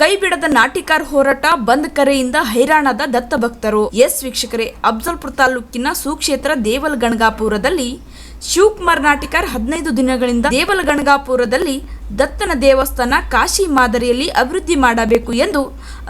ಕೈ ಬಿಡದ ನಾಟಿಕಾರ್ ಹೋರಾಟ ಬಂದ್ ಕರೆಯಿಂದ ಹೈರಾಣದ ದತ್ತ ಭಕ್ತರು ಎಸ್ ವೀಕ್ಷಕರೇ ಅಫ್ಜಲ್ಪುರ ತಾಲೂಕಿನ ಸುಕ್ಷೇತ್ರ ದೇವಲಗಣಗಾಪುರದಲ್ಲಿ ಶಿವಕುಮಾರ್ ನಾಟಿಕಾರ್ ಹದಿನೈದು ದಿನಗಳಿಂದ ದೇವಲಗಣಗಾಪುರದಲ್ಲಿ ದತ್ತನ ದೇವಸ್ಥಾನ ಕಾಶಿ ಮಾದರಿಯಲ್ಲಿ ಅಭಿವೃದ್ಧಿ ಮಾಡಬೇಕು ಎಂದು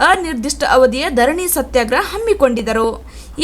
ಅನಿರ್ದಿಷ್ಟ ಅವಧಿಯ ಧರಣಿ ಸತ್ಯಾಗ್ರಹ ಹಮ್ಮಿಕೊಂಡಿದ್ದರು.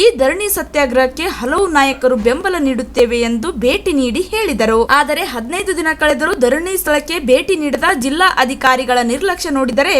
ಈ ಧರಣಿ ಸತ್ಯಾಗ್ರಹಕ್ಕೆ ಹಲವು ನಾಯಕರು ಬೆಂಬಲ ನೀಡುತ್ತೇವೆ ಎಂದು ಭೇಟಿ ನೀಡಿ ಹೇಳಿದರು. ಆದರೆ ಹದಿನೈದು ದಿನ ಕಳೆದರೂ ಧರಣಿ ಸ್ಥಳಕ್ಕೆ ಭೇಟಿ ನೀಡದ ಜಿಲ್ಲಾ ಅಧಿಕಾರಿಗಳ ನಿರ್ಲಕ್ಷ್ಯ ನೋಡಿದರೆ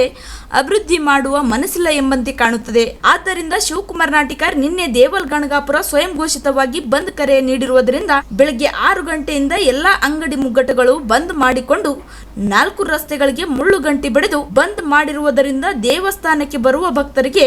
ಅಭಿವೃದ್ಧಿ ಮಾಡುವ ಮನಸ್ಸಿಲ್ಲ ಎಂಬಂತೆ ಕಾಣುತ್ತದೆ. ಆದ್ದರಿಂದ ಶಿವಕುಮಾರ್ ನಾಟಿಕರ್ ನಿನ್ನೆ ದೇವಲ್ ಗಣಗಾಪುರ ಸ್ವಯಂ ಘೋಷಿತವಾಗಿ ಬಂದ್ ಕರೆ ನೀಡಿರುವುದರಿಂದ ಬೆಳಗ್ಗೆ ಆರು ಗಂಟೆಯಿಂದ ಎಲ್ಲಾ ಅಂಗಡಿ ಮುಗ್ಗಟ್ಟುಗಳು ಬಂದ್ ಮಾಡಿಕೊಂಡು ನಾಲ್ಕು ರಸ್ತೆಗಳಿಗೆ ಮುಳ್ಳು ಗಂಟಿ ಬಡಿದು ಬಂದ್ ಮಾಡಿರುವುದರಿಂದ ದೇವಸ್ಥಾನಕ್ಕೆ ಬರುವ ಭಕ್ತರಿಗೆ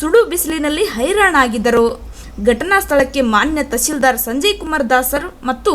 ಸುಡು ಬಿಸಿಲಿನಲ್ಲಿ ಹೈರಾಣಾಗಿದ್ದರು. ಘಟನಾ ಸ್ಥಳಕ್ಕೆ ಮಾನ್ಯ ತಹಸೀಲ್ದಾರ್ ಸಂಜಯ್ ಕುಮಾರ್ ದಾಸರ್ ಮತ್ತು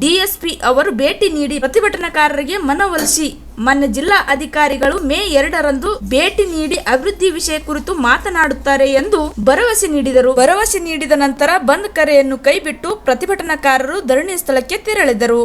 ಡಿಎಸ್ಪಿ ಅವರು ಭೇಟಿ ನೀಡಿ ಪ್ರತಿಭಟನಾಕಾರರಿಗೆ ಮನವೊಲಿಸಿ. ಮಾನ್ಯ ಜಿಲ್ಲಾ ಅಧಿಕಾರಿಗಳು ಮೇ ಎರಡರಂದು ಭೇಟಿ ನೀಡಿ ಅಭಿವೃದ್ಧಿ ವಿಷಯ ಕುರಿತು ಮಾತನಾಡುತ್ತಾರೆ ಎಂದು ಭರವಸೆ ನೀಡಿದರು. ಭರವಸೆ ನೀಡಿದ ನಂತರ ಬಂದ್ ಕರೆಯನ್ನು ಕೈಬಿಟ್ಟು ಪ್ರತಿಭಟನಾಕಾರರು ಧರಣಿ ಸ್ಥಳಕ್ಕೆ ತೆರಳಿದರು.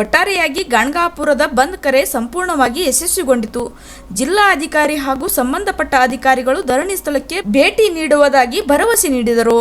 ಒಟ್ಟಾರೆಯಾಗಿ ಗಾಣಗಾಪುರದ ಬಂದ್ ಕರೆ ಸಂಪೂರ್ಣವಾಗಿ ಯಶಸ್ವಿಗೊಂಡಿತು. ಜಿಲ್ಲಾ ಅಧಿಕಾರಿ ಹಾಗೂ ಸಂಬಂಧಪಟ್ಟ ಅಧಿಕಾರಿಗಳು ಧರಣಿ ಸ್ಥಳಕ್ಕೆ ಭೇಟಿ ನೀಡುವುದಾಗಿ ಭರವಸೆ ನೀಡಿದರು.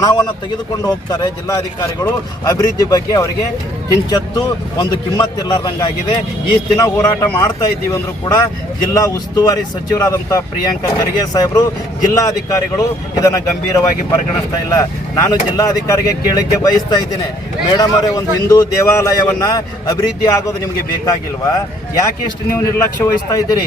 ಹಣವನ್ನು ತೆಗೆದುಕೊಂಡು ಹೋಗ್ತಾರೆ ಜಿಲ್ಲಾಧಿಕಾರಿಗಳು. ಅಭಿವೃದ್ಧಿ ಬಗ್ಗೆ ಅವರಿಗೆ ಕಿಂಚತ್ತು ಒಂದು ಕಿಮ್ಮತ್ತಿಲ್ಲಾರ್ದಂಗಾಗಿದೆ ಈ ದಿನ ಹೋರಾಟ ಮಾಡ್ತಾ ಇದ್ದೀವಿ ಅಂದರೂ ಕೂಡ ಜಿಲ್ಲಾ ಉಸ್ತುವಾರಿ ಸಚಿವರಾದಂಥ ಪ್ರಿಯಾಂಕ ಖರ್ಗೆ ಸಾಹೇಬರು, ಜಿಲ್ಲಾಧಿಕಾರಿಗಳು ಇದನ್ನು ಗಂಭೀರವಾಗಿ ಪರಿಗಣಿಸ್ತಾ ಇಲ್ಲ. ನಾನು ಜಿಲ್ಲಾಧಿಕಾರಿಗೆ ಕೇಳಕ್ಕೆ ಬಯಸ್ತಾ ಇದ್ದೇನೆ. ಮೇಡಮ್ ಅವರೇ, ಒಂದು ಹಿಂದೂ ದೇವಾಲಯವನ್ನು ಅಭಿವೃದ್ಧಿ ಆಗೋದು ನಿಮಗೆ ಬೇಕಾಗಿಲ್ವಾ? ಯಾಕೆ ಇಷ್ಟು ನೀವು ನಿರ್ಲಕ್ಷ್ಯ ವಹಿಸ್ತಾ ಇದ್ದೀರಿ?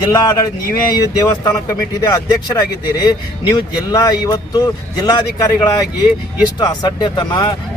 ಜಿಲ್ಲಾ ಆಡಳಿತ, ನೀವೇ ಈ ದೇವಸ್ಥಾನ ಕಮಿಟಿದೆ ಅಧ್ಯಕ್ಷರಾಗಿದ್ದೀರಿ. ನೀವು ಜಿಲ್ಲಾ ಇವತ್ತು ಜಿಲ್ಲಾಧಿಕಾರಿಗಳಾಗಿ ಇಷ್ಟು ಅಸಡ್ಡೆತನ,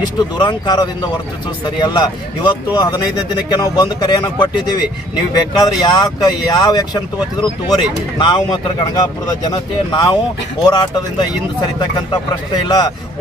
ಇಷ್ಟು ದುರಂಕಾರದಿಂದ ವರ್ತಿಸೋದು ಸರಿಯಲ್ಲ. ಇವತ್ತು ಹದಿನೈದು ದಿನಕ್ಕೆ ನಾವು ಬಂದು ಕರೆಯನ್ನು ಕೊಟ್ಟಿದ್ದೀವಿ. ನೀವು ಬೇಕಾದ್ರೆ ಯಾಕೆ ಯಾವ ಆ್ಯಕ್ಷನ್ ತಗೋತಿದ್ರು ತಗೋರಿ. ನಾವು ಮಾತ್ರ ಗಣಗಾಪುರದ ಜನತೆ, ನಾವು ಹೋರಾಟದಿಂದ ಹಿಂದೆ ಸರಿತಕ್ಕಂಥ ಪ್ರಶ್ನೆ ಇಲ್ಲ.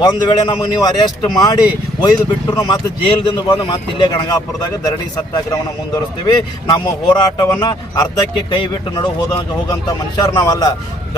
ಒಂದು ವೇಳೆ ನಮಗೆ ನೀವು ಅರೆಸ್ಟ್ ಮಾಡಿ ಒಯ್ದು ಬಿಟ್ಟರು ಮತ್ತೆ ಜೈಲದಿಂದ ಬಂದು ಮತ್ತೆ ಇಲ್ಲೇ ಗಣಗಾಪುರದಾಗ ಧರಣಿ ಸತ್ಯಾಗ್ರಹವನ್ನು ಮುಂದುವರಿಸ್ತೀವಿ. ನಮ್ಮ ಹೋರಾಟವನ್ನು ಅರ್ಧಕ್ಕೆ ಕೈ ಬಿಟ್ಟು ನಡು ಹೋದ ಹೋಗಂಥ ಮನುಷ್ಯರು ನಾವಲ್ಲ.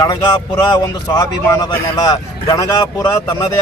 ಗಣಗಾಪುರ ಒಂದು ಸ್ವಾಭಿಮಾನದ ನೆಲ. ಗಣಗಾಪುರ ತನ್ನದೇ